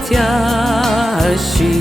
роботящі,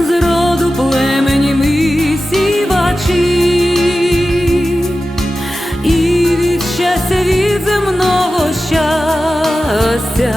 з роду племені ми сівачі, і від щастя від земного щастя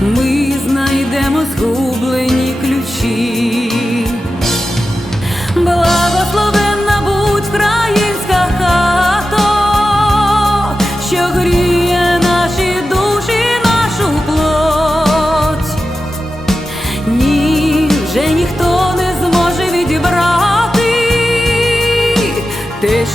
ми знайдемо згублені ключі.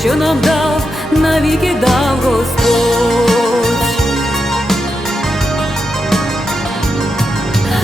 Що нам дав, навіки дав Господь.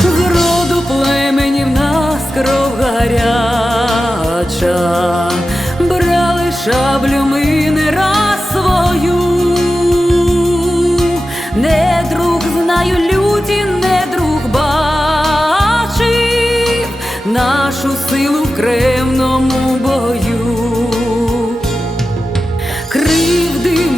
з роду племені в нас кров гаряча, брали шаблю ми не раз свою, не друг знаю люті, не друг бачив нашу силу в кремному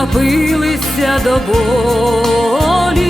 напилися до болі,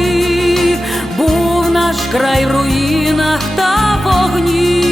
був наш край в руїнах та вогні,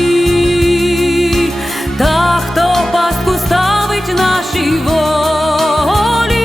та хто пастку ставить нашій волі,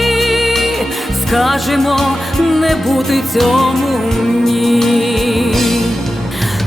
скажемо не бути цьому ні.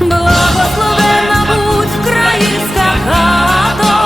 Благословенна будь українська хата,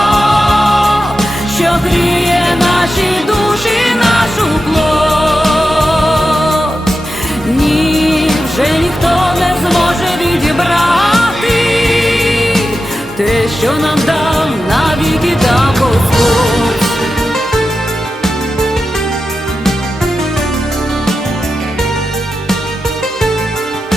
що гріє Ні, вже ніхто не зможе відібрати те, що нам дав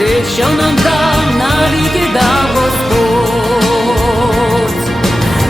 те, що нам дав, навіки дав Господь.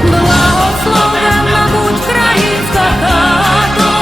Благословенна будь українська хата,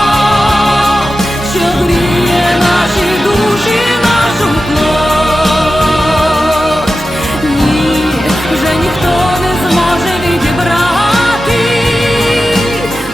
що гріє наші душі, нашу плоть. Ні, вже ніхто не зможе відібрати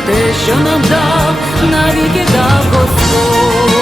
те, що нам дав, навіки дав Господь.